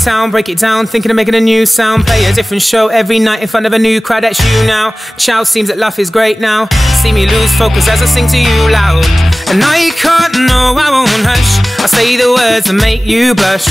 sound, break it down, thinking of making a new sound. Play a different show every night in front of a new crowd. That's you now. Chow seems that life is great now. See me lose focus as I sing to you loud. And now you can't know I won't hush. I say the words that make you blush.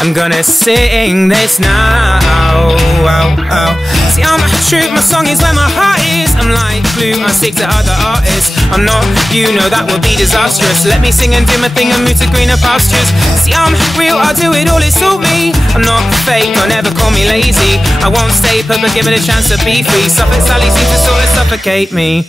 I'm gonna sing this now. Oh, oh, oh. See, I'm true, my song is where my heart is. I'm like blue, I stick to other artists. I'm not, you know that would be disastrous. Let me sing and do my thing and move to greener pastures. See, I'm real, I'll do it all, it's all me. I'm not fake, don't ever call me lazy. I won't stay put, but give it a chance to be free. Suffolk Sally seems to sort of suffocate me.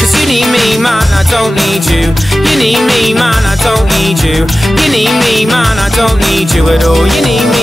Cause you need me, man, I don't need you. You need me, man, I don't need you. You need me, man, I don't need you at all. You need me,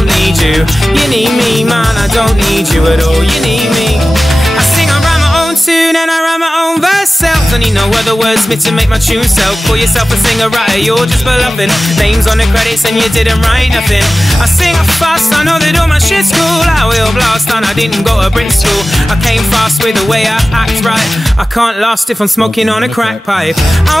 need you. You need me, man, I don't need you at all. You need me. I sing, I write my own tune and I write my own verse. Don't need no other wordsmith to make my tune sell. Call yourself a singer writer, you're just bluffing. Names on the credits and you didn't write nothing. I sing fast, I know that all my shit's cool. I will and I didn't go to Brit school. I came fast with the way I act right. I can't last if I'm smoking on a crack pipe. I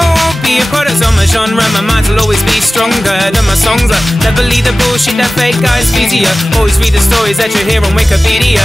won't be a product of my genre. My mind will always be stronger than my songs. I never leave the bullshit that fake guys feed you. Always read the stories that you hear on Wikipedia.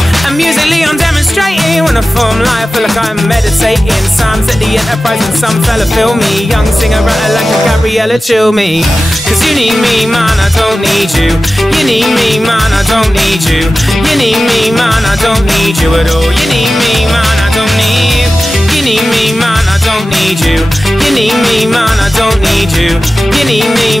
And musically I'm demonstrating When I form life, I feel like I'm meditating Psalms at the Enterprise and some fella feel me Young singer writer like a Gabriella chill me Cause you need me, man, I don't need you You need me, man, I don't need you You need me, man, I don't need you at all. You need me, man, I don't need you You need me, man, I don't need you. You need me, man, I don't need you. You need me,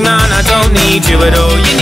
man, I don't need you at all. You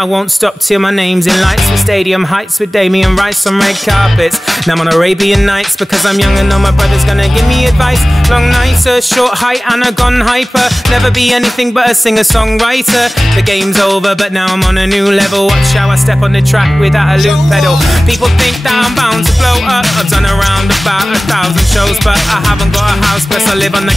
I won't stop till my name's in lights with stadium heights with Damien Rice on red carpets. Now I'm on Arabian Nights because I'm young and know my brother's gonna give me advice. Long nights, a short height and a gone hyper. Never be anything but a singer songwriter. The game's over, but now I'm on a new level. Watch how I step on the track without a loop pedal. People think that I'm bound to blow up. I've done around about a thousand shows, but I haven't got a house, plus I live on the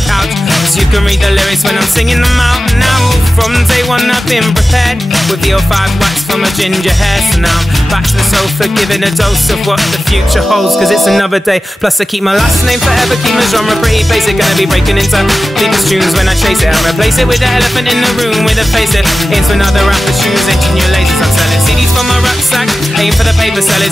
couch. You can read the lyrics when I'm singing them out now. From day one, I've been prepared with the 05 wax for my ginger hair. So now I'm back to the sofa, giving a dose of what the future holds. Cause it's another day. Plus, I keep my last name forever, keep my genre pretty basic. Gonna be breaking into deepest tunes when I chase it. And replace it with the elephant in the room with a face it. For another rapper shoes, engine your lasers. I'm selling CDs from my rucksack. Aim for the paper, selling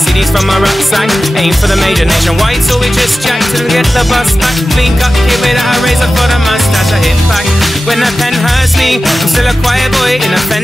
CDs from my rucksack. Aim for the major nationwide, so we just jack to get the bus back. Clean cut kid with a razor for the mustache. I hit back when the pen hurts me. I'm still a quiet boy in a fen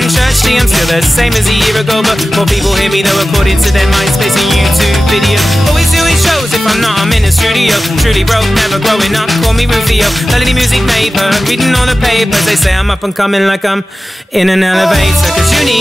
same as a year ago, but more people hear me though according to their MySpace and YouTube videos. Always doing shows if I'm not, I'm in the studio. Truly broke, never growing up, call me Rufio. Melody music paper, reading all the papers. They say I'm up and coming like I'm in an elevator. Cause you need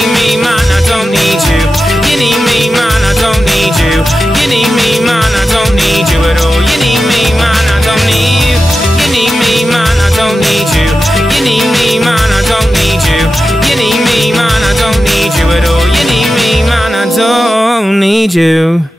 need you.